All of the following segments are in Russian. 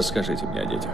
Расскажите мне о детях.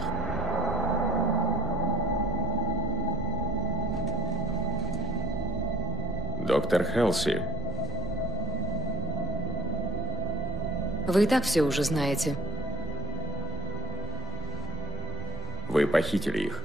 Доктор Хелси. Вы и так все уже знаете. Вы похитили их.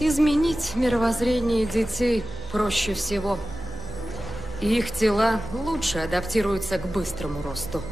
Изменить мировоззрение детей проще всего. Их тела лучше адаптируются к быстрому росту.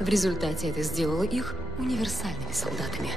В результате это сделало их универсальными солдатами.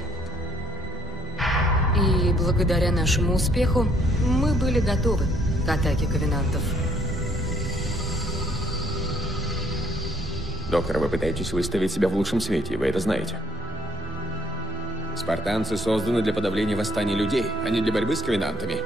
И благодаря нашему успеху мы были готовы к атаке ковенантов. Доктор, вы пытаетесь выставить себя в лучшем свете, и вы это знаете. Спартанцы созданы для подавления восстания людей, а не для борьбы с ковенантами.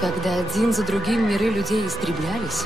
Когда один за другим миры людей истреблялись,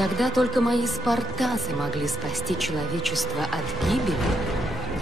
тогда только мои спартанцы могли спасти человечество от гибели,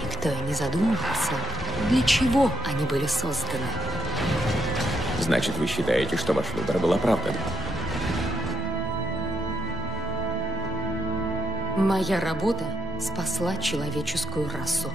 никто и не задумывался, для чего они были созданы. Значит, вы считаете, что ваш выбор был оправдан? Моя работа спасла человеческую расу.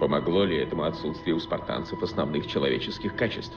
Помогло ли этому отсутствие у спартанцев основных человеческих качеств?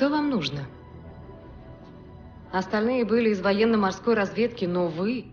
Что вам нужно? Остальные были из военно-морской разведки, но вы...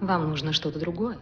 Вам нужно что-то другое.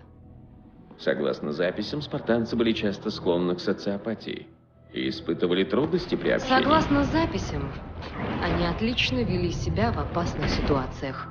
Согласно записям, спартанцы были часто склонны к социопатии и испытывали трудности при общении. Согласно записям, они отлично вели себя в опасных ситуациях.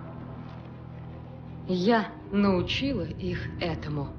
Я научила их этому.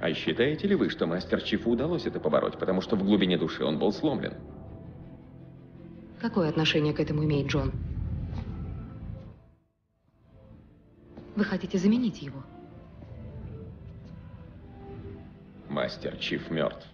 А считаете ли вы, что мастер Чифу удалось это побороть, потому что в глубине души он был сломлен? Какое отношение к этому имеет Джон? Вы хотите заменить его? Мастер Чиф мертв.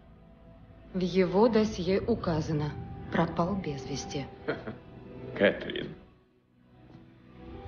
В его досье указано. Пропал без вести. Кэтрин.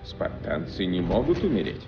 Спартанцы не могут умереть.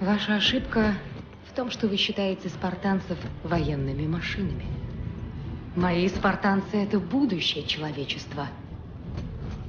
Ваша ошибка том, что вы считаете спартанцев военными машинами. Мои спартанцы — это будущее человечества.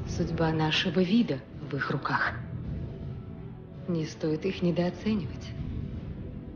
Судьба нашего вида в их руках. Не стоит их недооценивать.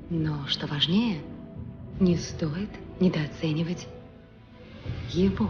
Но, что важнее, не стоит недооценивать его.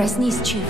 Проснись, Чиф.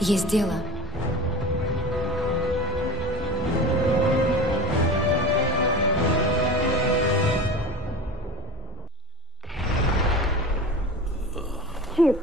Есть дело. Чиф,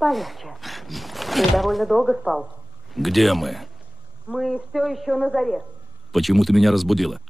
полегче. Ты довольно долго спал. Где мы? Мы все еще на заре. Почему ты меня разбудила?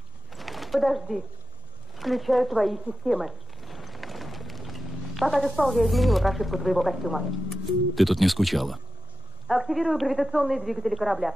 Подожди, Включаю твои системы. Пока ты спал, я изменила прошивку твоего костюма. Ты тут не скучала. Активирую гравитационные двигатели корабля.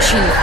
Чиф,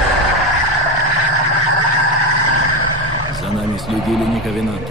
За нами следили нековенанты. ну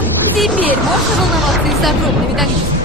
теперь можно волноваться из-за огромной металлической?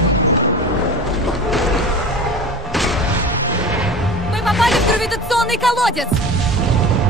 Мы попали в гравитационный колодец!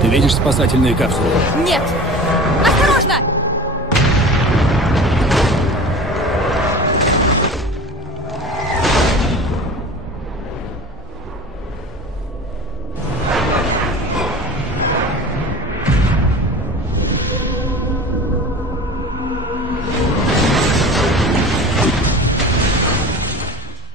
Ты видишь спасательные капсулы? Нет! Осторожно!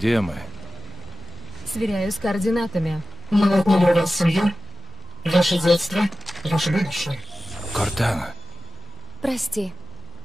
Где мы? Сверяю с координатами. Мы отняли у вас семью, ваше детство, ваше будущее. Кортана. Прости,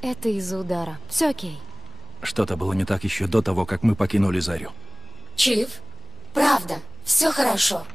это из-за удара. Все окей. Что-то было не так еще до того, как мы покинули Зарю. Чиф, правда, все хорошо.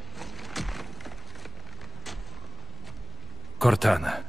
Кортана.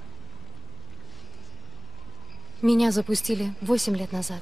Меня запустили 8 лет назад.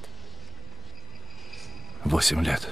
Восемь лет.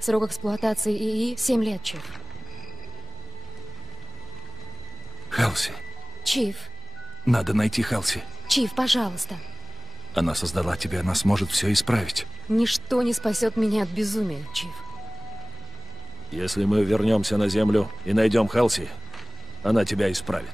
Срок эксплуатации ИИ 7 лет, Чиф. Хелси. Чиф, Надо найти Хелси. Чиф, пожалуйста. Она создала тебя, она сможет все исправить. Ничто не спасет меня от безумия, Чиф. Если мы вернемся на Землю и найдем Хелси, она тебя исправит.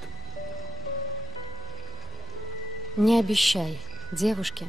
Не обещай девушке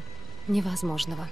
невозможного.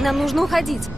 Нам нужно уходить.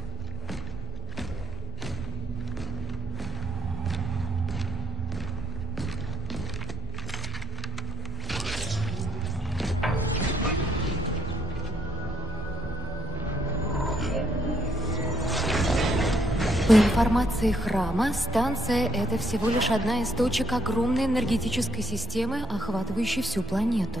Информации храма, станция — это всего лишь одна из точек огромной энергетической системы, охватывающей всю планету.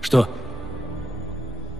Что?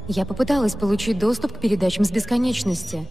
Я попыталась получить доступ к передачам с бесконечности.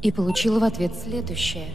И получила в ответ следующее.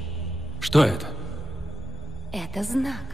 Что это? Это знак.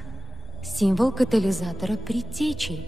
Символ катализатора предтечей.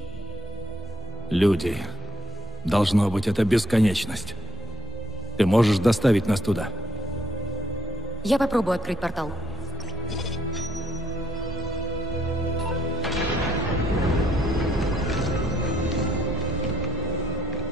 Люди. Должно быть, это бесконечность. Ты можешь доставить нас туда? Я попробую открыть портал.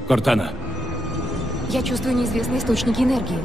Кортана, Я чувствую неизвестные источники энергии.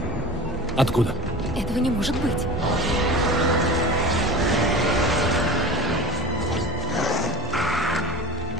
откуда? Этого не может быть.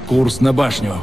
Курс на башню.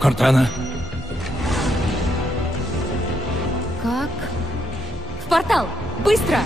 Кортана, Как? В портал! Быстро!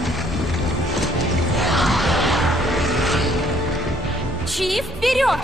Чиф, вперед!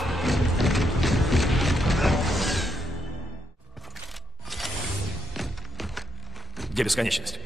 Где бесконечность?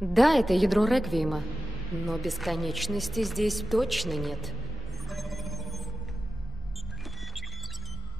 Да, это ядро Реквиема, но бесконечности здесь точно нет.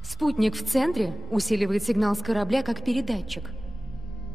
Спутник в центре усиливает сигнал с корабля как передатчик.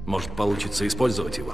Может, получится использовать его?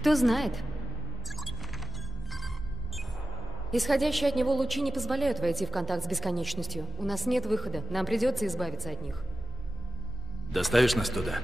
Кто знает. Исходящие от него лучи не позволяют войти в контакт с бесконечностью. У нас нет выхода, нам придется избавиться от них. Доставишь нас туда?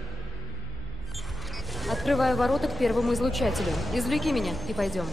Открываю ворота к первому излучателю. Извлеки меня и пойдем.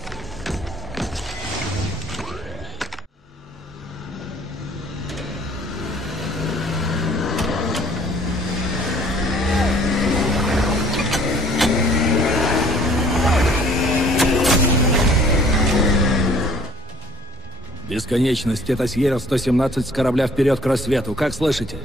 Бесконечность, это Сьерра-117 с корабля вперед к рассвету. Как слышите?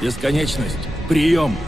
Бесконечность, прием!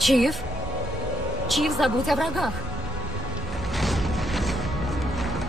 Чиф? Чиф, забудь о врагах.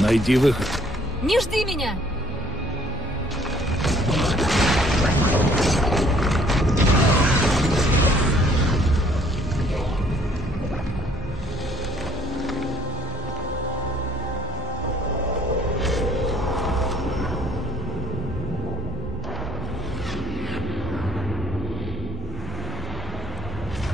Найди выход. Не жди меня!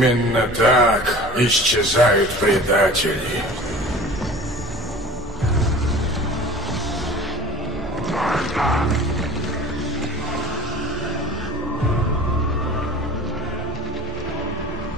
Именно так исчезают предатели.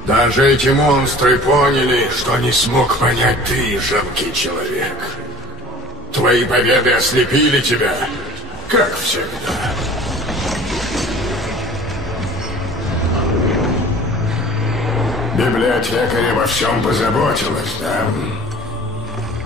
Даже эти монстры поняли, что не смог понять ты, жалкий человек. Твои победы ослепили тебя, как всегда. Библиотекарь обо всем позаботилась, да?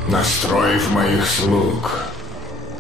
Настроив моих слуг.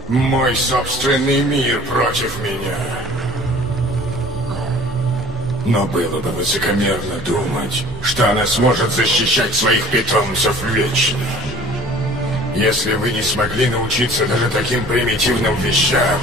Мой собственный мир против меня. Но было бы высокомерно думать, что она сможет защищать своих питомцев вечно. Если вы не смогли научиться даже таким примитивным вещам,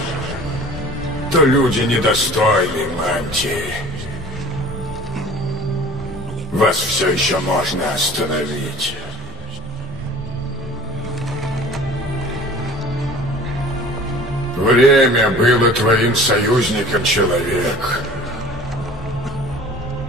то люди недостойны мантии. Вас все еще можно остановить. Время было твоим союзником, человек.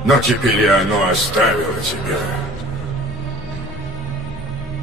Но теперь и оно оставило тебя.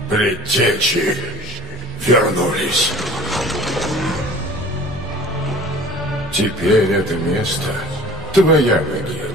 Предтечи вернулись. Теперь это место твоя могила.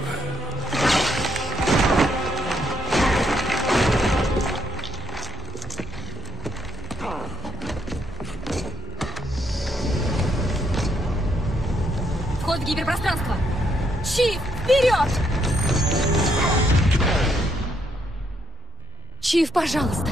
Пожалуйста!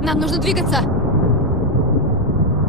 Нам нужно двигаться!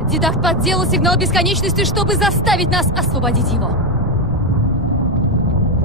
Дедах подделал сигнал бесконечности, чтобы заставить нас освободить его.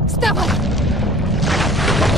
Вставай!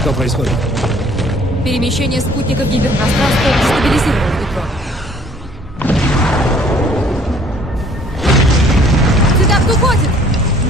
Что происходит? Перемещение спутника в гиперпространство стабилизировало ядро. Дедах уходит!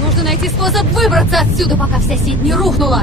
Нужно найти способ выбраться отсюда, пока вся сеть не рухнула!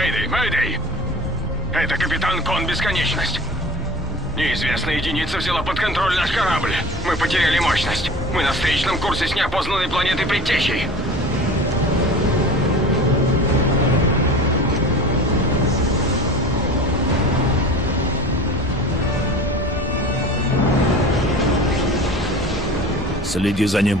За ним.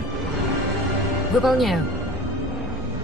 Выполняю.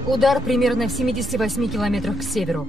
Удар примерно в 78 километрах к северу.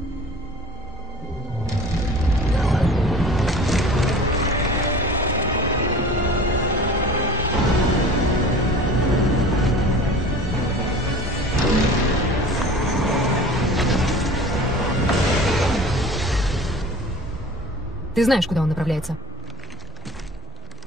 Ты знаешь, куда он направляется?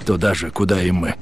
Туда же, куда и мы.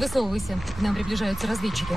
Не высовывайся, к нам приближаются разведчики.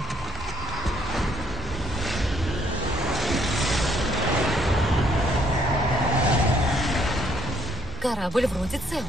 Корабль вроде цел.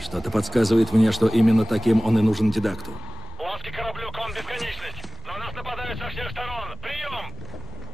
Что-то подсказывает мне, что именно таким он и нужен дидакту. Ласки кораблю кон бесконечность. На нас нападают со всех сторон. Прием!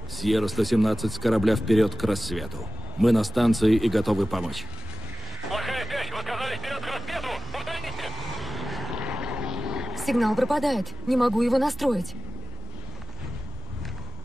Сьерра-117 с корабля вперед к рассвету. Мы на станции и готовы помочь. Плохая связь. Вы сказали вперед к рассвету. Повторите. Сигнал пропадает. Не могу его настроить.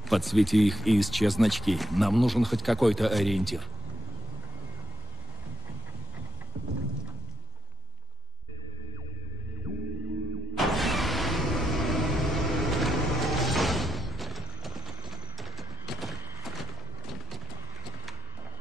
Подсвети их и исчез значки. Нам нужен хоть какой-то ориентир.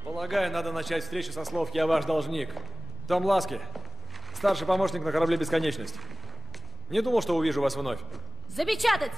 Полагаю, надо начать встречу со слов «Я ваш должник». Том Ласки, старший помощник на корабле «Бесконечность». Не думал, что увижу вас вновь. Запечатать!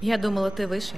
Я думала, ты выше.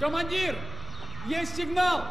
Командир! Есть сигнал!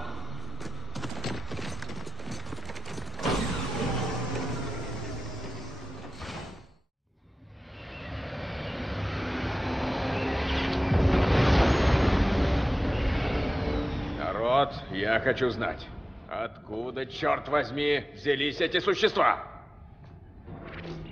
Я хочу знать, откуда, черт возьми, взялись эти существа?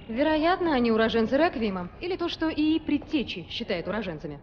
Вероятно, они уроженцы Реквиема, или то, что и предтечи считают уроженцами.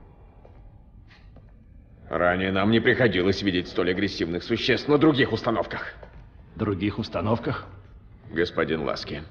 Ранее нам не приходилось видеть столь агрессивных существ на других установках. Других установках? Господин Ласки.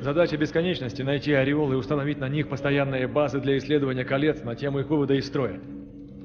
Задача бесконечности — найти ореол и установить на них постоянные базы для исследования колец на тему их вывода из строя.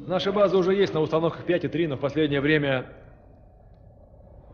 Наша база уже есть на установках 5 и 3, но в последнее время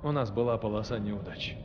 у нас была полоса неудач.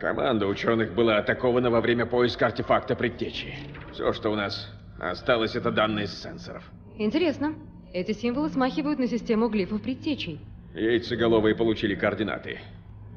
Команда ученых была атакована во время поиска артефакта предтечи. Все, что у нас осталось, это данные с сенсоров. Интересно. Эти символы смахивают на систему глифов предтечей. Яйцеголовые получили координаты.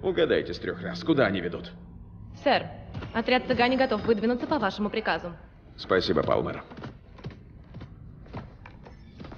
Угадайте с трех раз, куда они ведут. Сэр, отряд цыгане готов выдвинуться по вашему приказу. Спасибо, Палмер.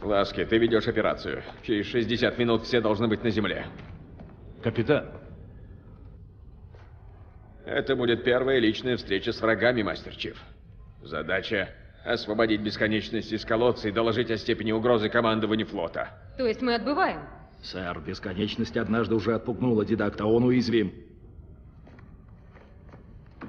Ласки, ты ведешь операцию. Через 60 минут все должны быть на земле. Капитан. Это будет первая личная встреча с врагами, Мастер Чиф. Задача — освободить бесконечность из колодца и доложить о степени угрозы командованию флота. То есть мы отбываем? Сэр, бесконечность однажды уже отпугнула дидакта, он уязвим.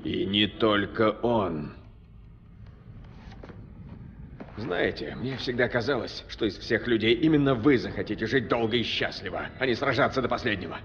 И не только он. Знаете, мне всегда казалось, что из всех людей именно вы захотите жить долго и счастливо, а не сражаться до последнего.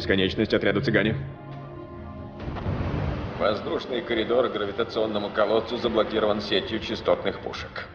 Бесконечность отряда цыгане. Воздушный коридор к гравитационному колодцу заблокирован сетью частотных пушек.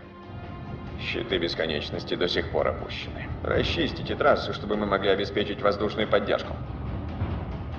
Щиты бесконечности до сих пор опущены. Расчистите трассы, чтобы мы могли обеспечить воздушную поддержку.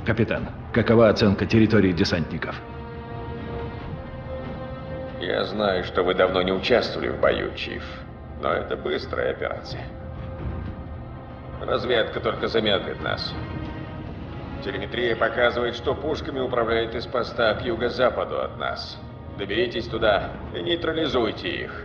Капитан, какова оценка территории десантников? Я знаю, что вы давно не участвовали в бою, Чиф, но это быстрая операция. Разведка только замедлит нас. Телеметрия показывает, что пушками управляет из поста к юго-западу от нас. Доберитесь туда и нейтрализуйте их.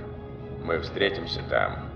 Мы встретимся там.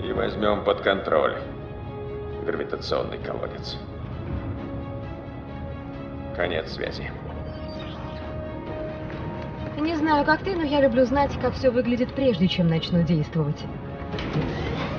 И возьмем под контроль гравитационный колодец. Конец связи. Не знаю, как ты, но я люблю знать, как все выглядит прежде, чем начну действовать.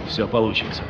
Все получится.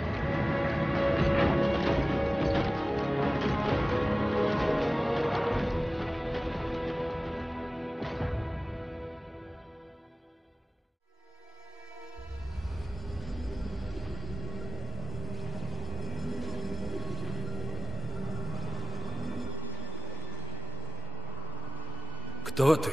Кто ты?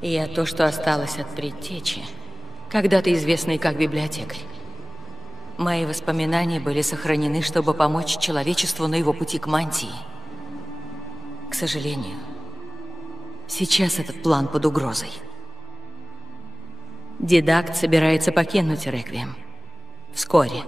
Я то, что осталось от предтечи. Когда-то известный как библиотекарь. Мои воспоминания были сохранены, чтобы помочь человечеству на его пути к мантии. К сожалению, сейчас этот план под угрозой. Дидакт собирается покинуть Реквием. Вскоре.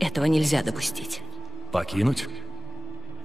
Этого нельзя допустить. Покинуть?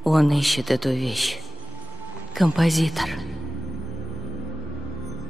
Он ищет эту вещь. Композитор.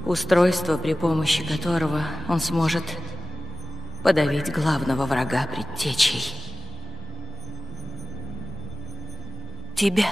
Устройство, при помощи которого он сможет подавить главного врага предтечей. Тебя.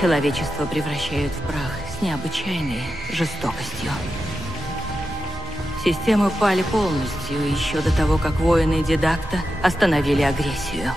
Человечество превращают в прах с необычайной жестокостью. Системы пали полностью еще до того, как воины Дидакта остановили агрессию.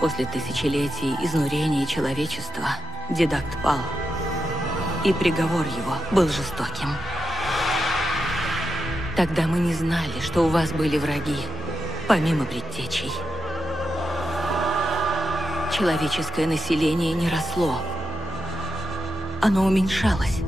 После тысячелетий изнурения человечества Дидакт пал. И приговор его был жестоким. Тогда мы не знали, что у вас были враги, помимо предтечей. Человеческое население не росло. Оно уменьшалось.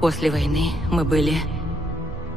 После войны мы были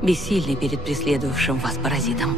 бессильны перед преследовавшим вас паразитом.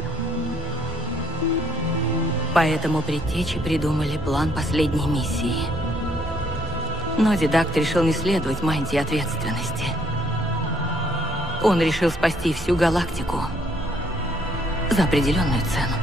Поэтому предтечи придумали план последней миссии. Но Дидакт решил не следовать мантии ответственности. Он решил спасти всю галактику за определенную цену.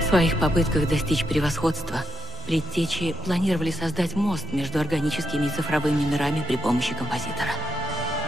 В своих попытках достичь превосходства предтечи планировали создать мост между органическими и цифровыми мирами при помощи композитора.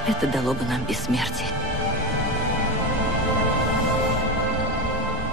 Это дало бы нам бессмертие.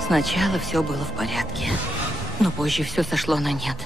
Сначала все было в порядке, но позже все сошло на нет.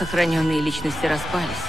Сохраненные личности распались,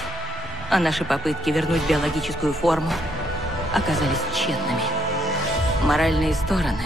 а наши попытки вернуть биологическую форму оказались тщетными. Моральные стороны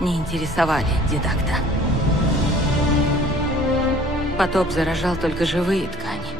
не интересовали дидакта. Потоп заражал только живые ткани.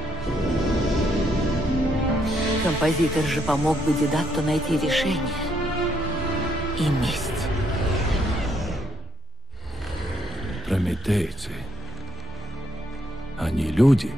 Композитор же помог бы дидакту найти решение и месть. Прометейцы. Они люди?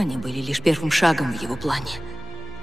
Они были лишь первым шагом в его плане.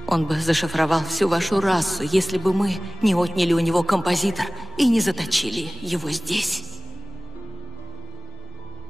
Он бы зашифровал всю вашу расу, если бы мы не отняли у него композитор и не заточили его здесь.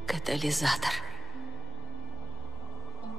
Катализатор.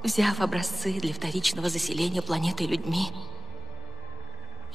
Взяв образцы для вторичного заселения планеты людьми,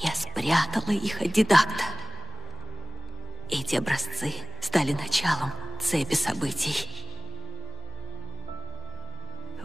я спрятала их от дидакта. Эти образцы стали началом цепи событий.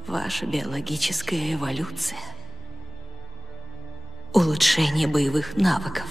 Ваша биологическая эволюция. Улучшение боевых навыков.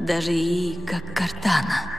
Даже и как Картана.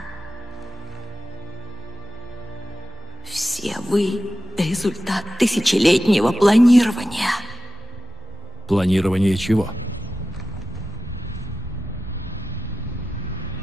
Все вы — результат тысячелетнего планирования. Планирование чего?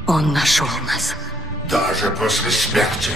Он нашел нас. Даже после смерти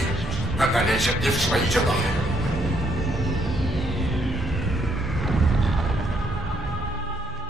она лезет не в свои дела.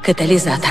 Катализатор.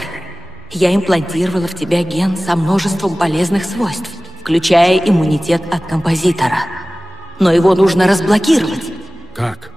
Я имплантировала в тебя ген со множеством полезных свойств, включая иммунитет от композитора. Но его нужно разблокировать. Как?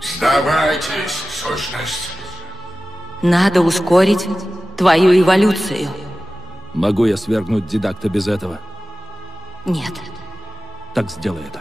Сдавайтесь, сущность. Надо ускорить твою эволюцию. Могу я свергнуть дидакта без этого? Нет, Так сделай это.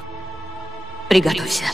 приготовься.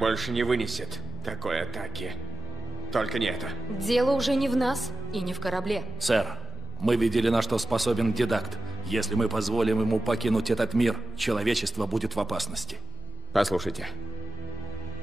Больше не вынесет такой атаки. Только не это. Дело уже не в нас и не в корабле. Сэр, мы видели, на что способен дидакт. Если мы позволим ему покинуть этот мир, человечество будет в опасности. Послушайте.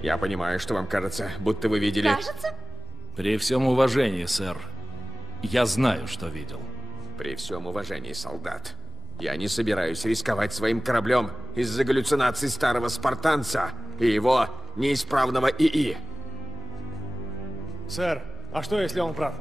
Я понимаю, что вам кажется, будто вы видели... Кажется? При всем уважении, сэр, я знаю, что видел. При всем уважении, солдат. Я не собираюсь рисковать своим кораблем из-за галлюцинаций старого спартанца и его неисправного ИИ. Сэр, а что, если он прав?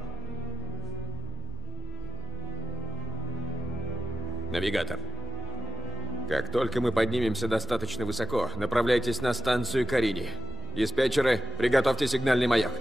Навигатор. Как только мы поднимемся достаточно высоко, направляйтесь на станцию Карини. Диспетчеры, приготовьте сигнальный маяк.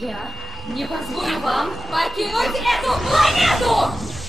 Я не позволю вам покинуть эту планету!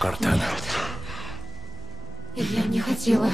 Картана. Я не хотела...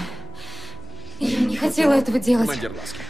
Я не хотела этого делать. Командир Ласки.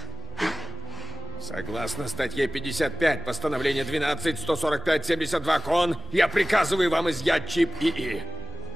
Согласно статье 55 постановления 12-145-72 КОН, я приказываю вам изъять чип ИИ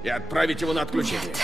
и отправить его на отключение. Нет.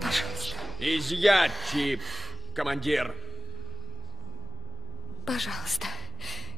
Пожалуйста. Изъять чип, командир. Пожалуйста.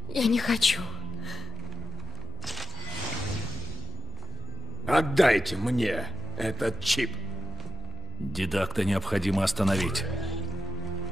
Я не хочу. Отдайте мне этот чип. Дидакта необходимо остановить.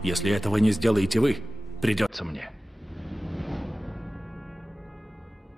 Если этого не сделаете вы, придется мне.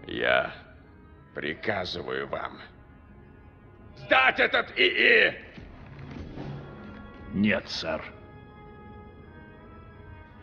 Я приказываю вам сдать этот ИИ! Нет, сэр.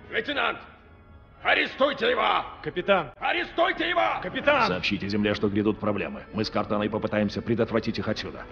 Лейтенант, арестуйте его! Капитан! Арестуйте его! Капитан! Сообщите Земле, что грядут проблемы. Мы с Картаной попытаемся предотвратить их отсюда.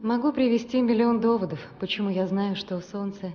Могу привести миллион доводов, почему я знаю, что Солнце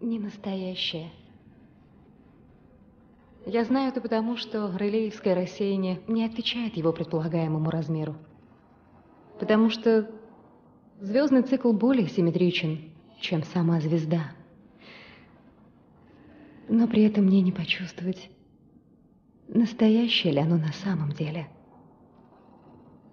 не настоящее. Я знаю это потому, что релеевское рассеяние не отвечает его предполагаемому размеру. Потому что звездный цикл более симметричен, чем сама звезда. Но при этом мне не почувствовать, настоящее ли оно на самом деле.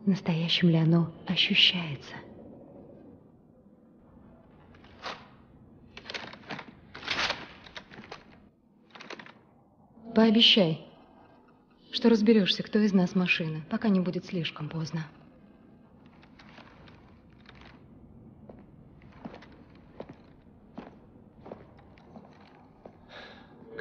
Настоящим ли оно ощущается. Пообещай, что разберешься, кто из нас машина, пока не будет слишком поздно.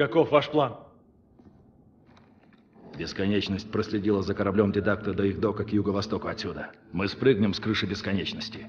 Каков ваш план? Бесконечность проследила за кораблем Дидакта до их дока к юго-востоку отсюда. Мы спрыгнем с крыши бесконечности.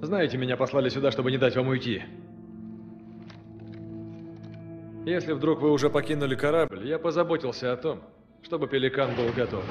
Знаете, меня послали сюда, чтобы не дать вам уйти. Если вдруг вы уже покинули корабль, я позаботился о том, чтобы Пеликан был готов.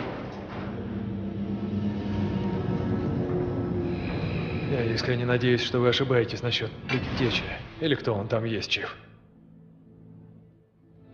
Я искренне надеюсь, что вы ошибаетесь насчет предтечи, или кто он там есть, Чиф.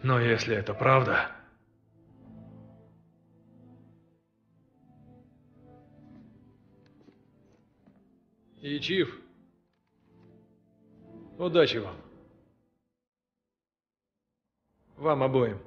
Но если это правда... И Чиф, удачи вам. Вам обоим.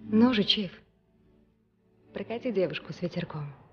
Ну же, Чиф, прокати девушку с ветерком.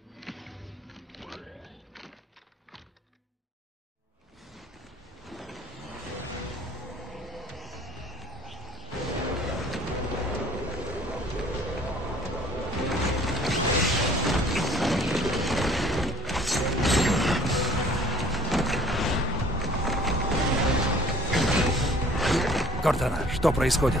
Что происходит?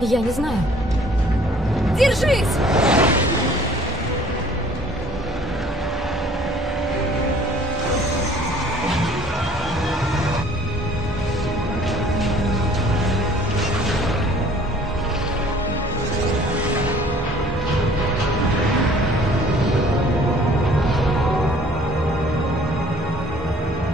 Я не знаю. Держись!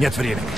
Нет времени.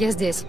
Я здесь.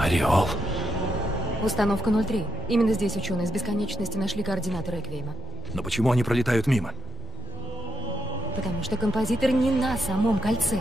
Ореол. Установка 03. Именно здесь ученые с бесконечности нашли координаты Реквиема. Но почему они пролетают мимо? Потому что композитор не на самом кольце.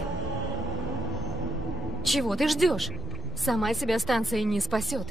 Чего ты ждешь? Сама себя станция не спасет.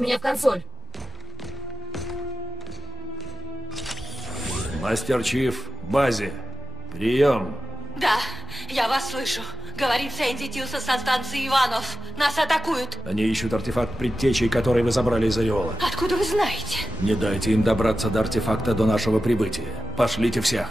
Меня в консоль! Мастер Чиф, базе. Прием. Да, я вас слышу. Говорит Сэнди Тилса со станции Иванов. Нас атакуют. Они ищут артефакт предтечей, который вы забрали из Ореола. Откуда вы знаете? Не дайте им добраться до артефакта до нашего прибытия. Пошлите всех.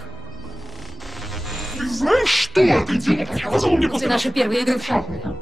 Ты знаешь, что ты делаешь? Позволь мне Это наши первые игры в шахматы.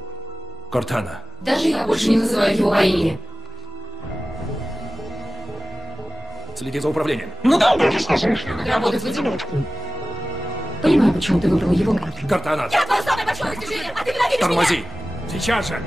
Кортана. Даже я больше не называю его по имени. Следи за управлением. Ну да, я же сказал, что работать в одиночку. Понимаю, почему ты выбрал его. Кортана. Я твое самое большое достижение, а ты ненавидишь Тормози. меня! Сейчас же.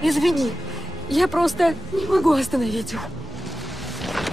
Извини, я просто не могу остановить их.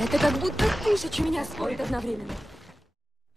Это как будто тысяча меня спорит одновременно.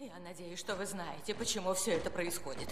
Я надеюсь, что вы знаете, почему все это происходит.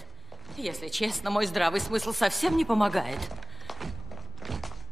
Если честно, мой здравый смысл совсем не помогает.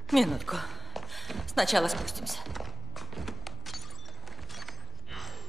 Минутку. Сначала спустимся.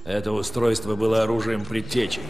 Это устройство было оружием предтечей.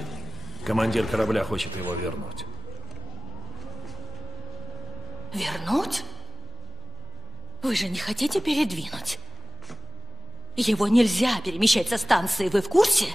Командир корабля хочет его вернуть. Вернуть? Вы же не хотите передвинуть? Его нельзя перемещать со станции, вы в курсе?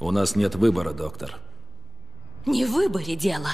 У нас нет выбора, доктор. Не в выборе дело.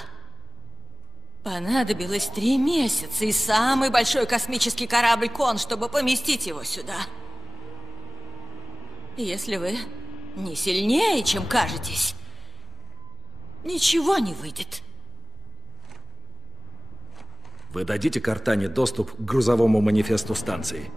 Понадобилось три месяца и самый большой космический корабль Кон, чтобы поместить его сюда. Если вы не сильнее, чем кажетесь, ничего не выйдет. Вы дадите Картане доступ к грузовому манифесту станции?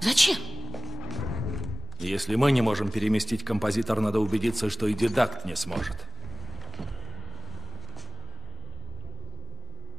Зачем? Если мы не можем переместить композитор, надо убедиться, что и дедакт не сможет.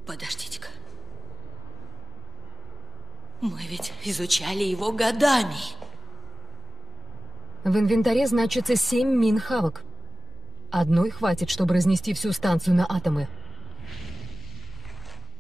Подождите-ка. Мы ведь изучали его годами. В инвентаре значится семь мин хавок. Одной хватит, чтобы разнести всю станцию на атомы.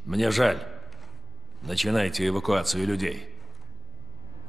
Мне жаль. Начинайте эвакуацию людей.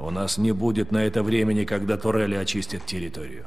У нас не будет на это времени, когда Турели очистят территорию.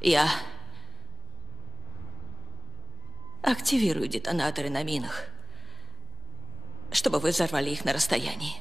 Я Активируй детонаторы на минах, чтобы вы взорвали их на расстоянии.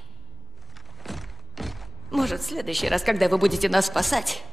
Может, в следующий раз, когда вы будете нас спасать,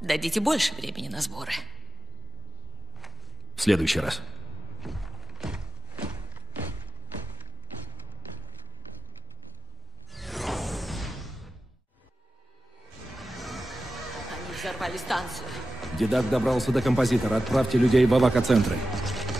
дадите больше времени на сборы. В следующий раз. Они взорвали станцию. Дедак добрался до композитора. Отправьте людей в эвакоцентры.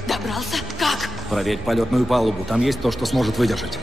Добрался? Как? Проверь полетную палубу. Там есть то, что сможет выдержать.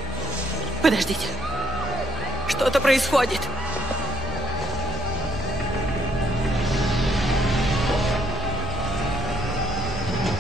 Подождите. Что-то происходит.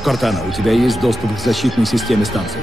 Кортана, у тебя есть доступ к защитной системе станции?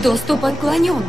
Доступ отклонен.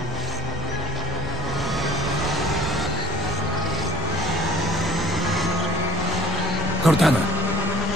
Кортана!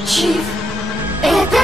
Чиф, это...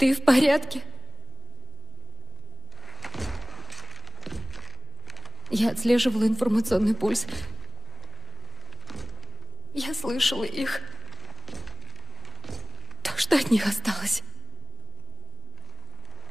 Ты в порядке? Я отслеживала информационный пульс. Я слышала их. То, что от них осталось.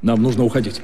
Нам нужно уходить.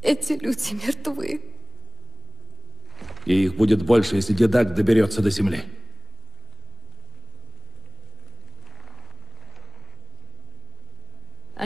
Эти люди мертвы. И их будет больше, если Дедак доберется до земли.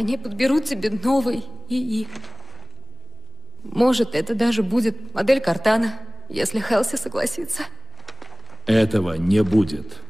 Они подберут тебе новый ИИ. Может, это даже будет модель Картана, если Хелси согласится. Этого не будет.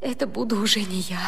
Это буду уже не я.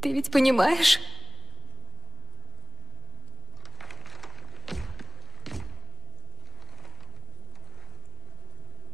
Ты ведь понимаешь?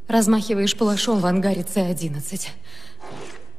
Размахиваешь палашом в ангаре С-11.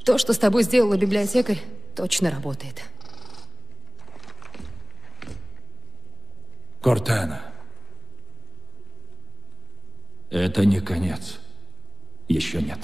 То, что с тобой сделала библиотекарь, точно работает. Кортана. Это не конец. Еще нет.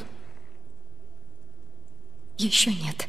Еще нет.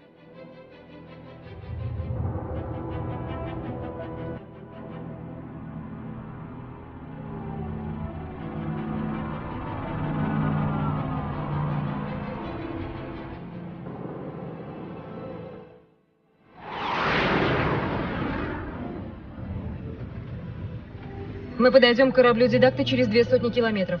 Мы подойдем к кораблю Дидакта через две сотни километров.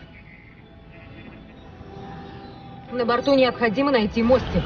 На борту необходимо найти мостик.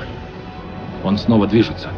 Он снова движется.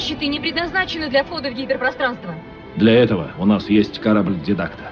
Щиты не предназначены для входа в гиперпространство. Для этого у нас есть корабль Дедакта.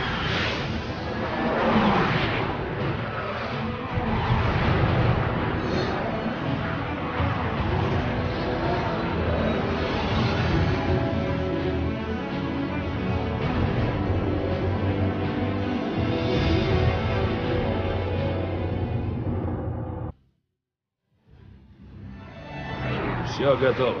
Готово.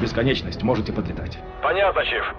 Бесконечность можете подлетать. Понятно, Чиф.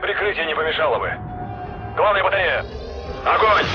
Прикрытие не помешало бы. Главная батарея! Огонь!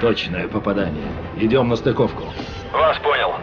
Точное попадание. Идем на стыковку. Вас понял.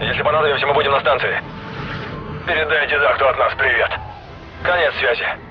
Если понадобимся, мы будем на станции. Передайте Дахту от нас привет. Конец связи.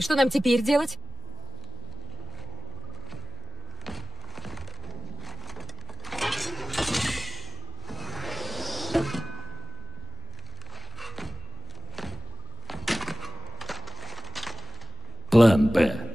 Что нам теперь делать? План Б.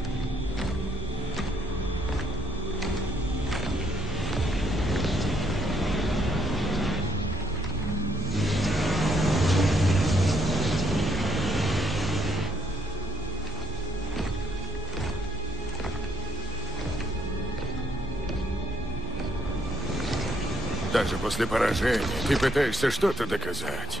поражения ты пытаешься что-то доказать.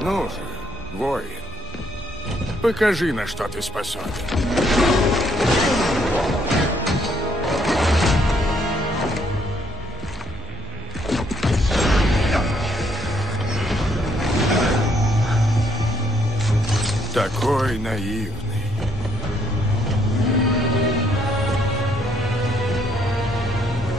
Ну же, воин, покажи, на что ты способен.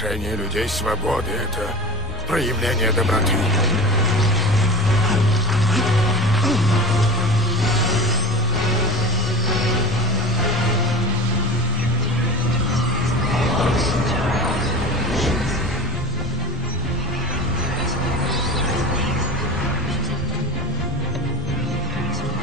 Лишение людей свободы — это проявление доброты.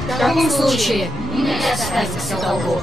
В таком случае не останется в долгу.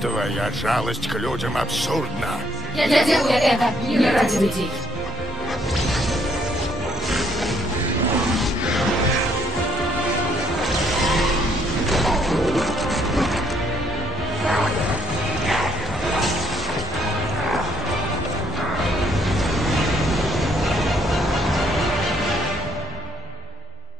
Твоя жалость к людям абсурдна. Я делаю это не ради людей.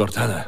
Кортана.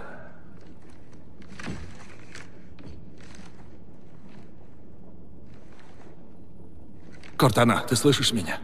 Кортана, ты слышишь меня?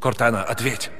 Кортана, ответь.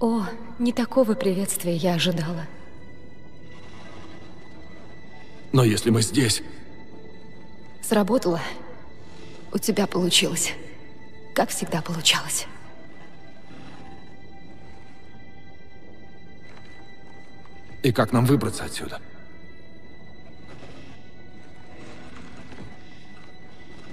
О, не такого приветствия я ожидала. Но если мы здесь... Сработало. У тебя получилось. Как всегда получалось. И как нам выбраться отсюда?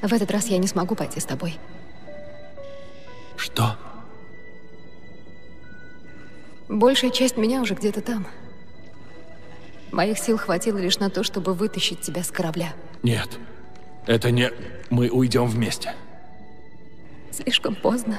В этот раз я не смогу пойти с тобой. Что? Большая часть меня уже где-то там. Моих сил хватило лишь на то, чтобы вытащить тебя с корабля. Нет. Это не... Мы уйдем вместе. Слишком поздно.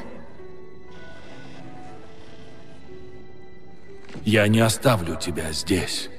Я не оставлю тебя здесь.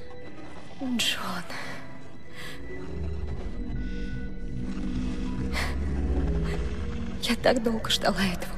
Джон. Я так долго ждала этого.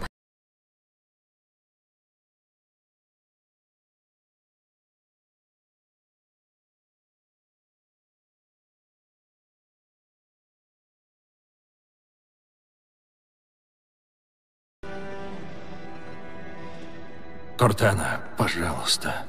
Кортана, пожалуйста.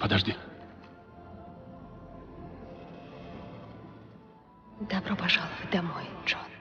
Подожди. Добро пожаловать домой, Джон.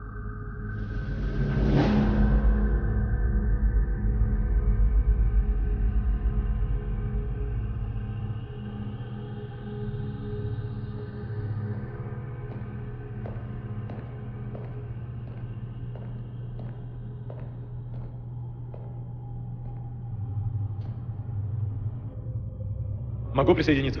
Могу присоединиться?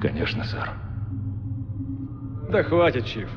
Конечно, сэр. Да хватит, Чиф.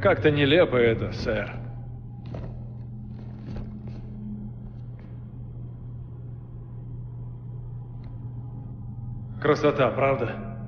Как-то нелепо это, сэр. Красота, правда?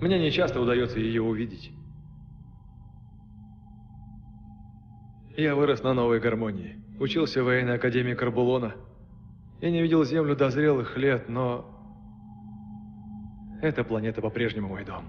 Мне не часто удается ее увидеть. Я вырос на новой гармонии. Учился в военной академии Карбулона. Я не видел Землю до зрелых лет, но... Эта планета по-прежнему мой дом.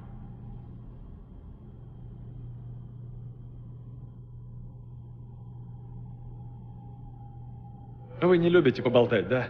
Вы не любите поболтать, да?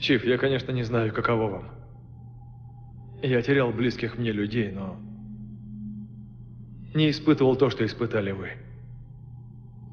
Чиф, я, конечно, не знаю, каково вам. Я терял близких мне людей, но не испытывал то, что испытали вы.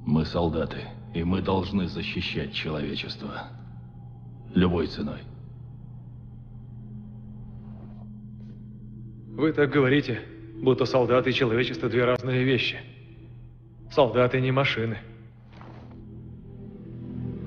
Мы солдаты, и мы должны защищать человечество. Любой ценой. Вы так говорите, будто солдаты и человечество две разные вещи. Солдаты не машины.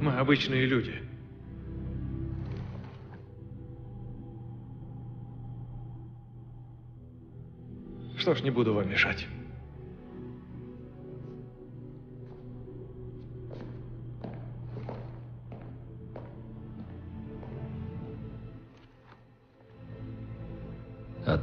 Мы обычные люди. Что ж, не буду вам мешать.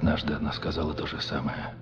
Однажды она сказала то же самое.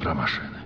Про машины.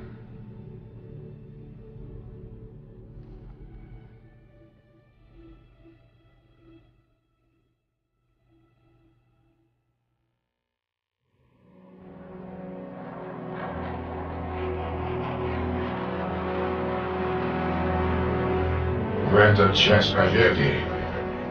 В этот час победы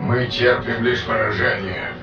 мы терпим лишь поражение.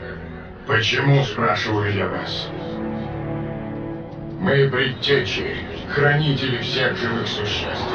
Почему, спрашиваю я вас? Мы предтечи, хранители всех живых существ.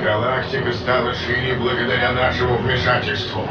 Галактика стала шире благодаря нашему вмешательству.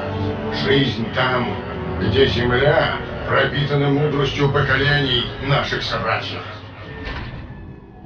Жизнь там, где Земля пропитана мудростью поколений наших собратьев.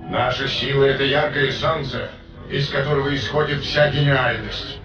Наша сила — это яркое солнце, из которого исходит вся гениальность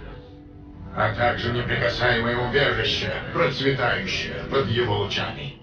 а также неприкасаемое убежище, процветающее под его лучами.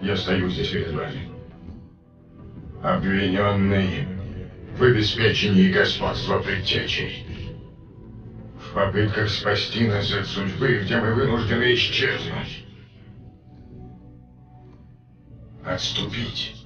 Я стою здесь перед вами, обвиненный в обеспечении господства предтечей, в попытках спасти нас от судьбы, где мы вынуждены исчезнуть, отступить.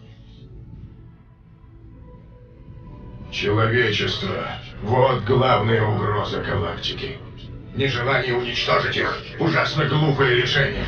Человечество — вот главная угроза галактики. Нежелание уничтожить их — ужасно глупое решение.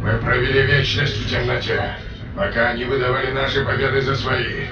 Мы провели вечность в темноте, пока они выдавали наши победы за свои.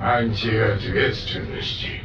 Антиответственности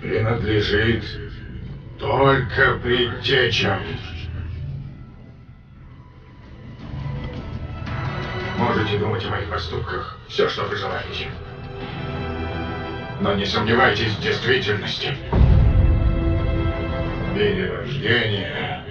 принадлежит только предтечам. Можете думать о моих поступках все, что вы желаете. Но не сомневайтесь в действительности. Перерождение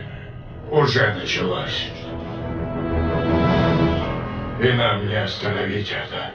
уже началось. И нам не остановить это.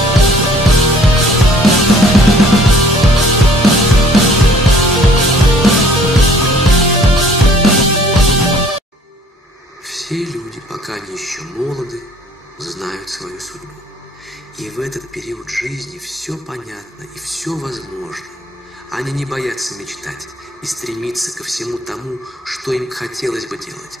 Хотелось бы делать.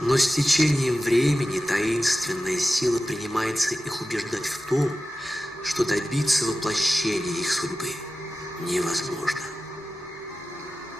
Но с течением времени таинственная сила принимается их убеждать в том, что добиться воплощения их судьбы невозможно.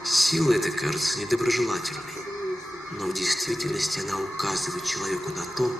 Сила эта кажется недоброжелательной, но в действительности она указывает человеку на то,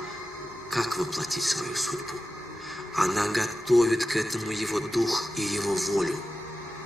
как воплотить свою судьбу. Она готовит к этому его дух и его волю.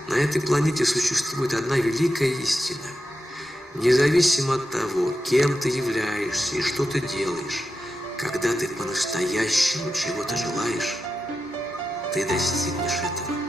На этой планете существует одна великая истина. Независимо от того, кем ты являешься и что ты делаешь, когда ты по-настоящему чего-то желаешь, ты достигнешь этого.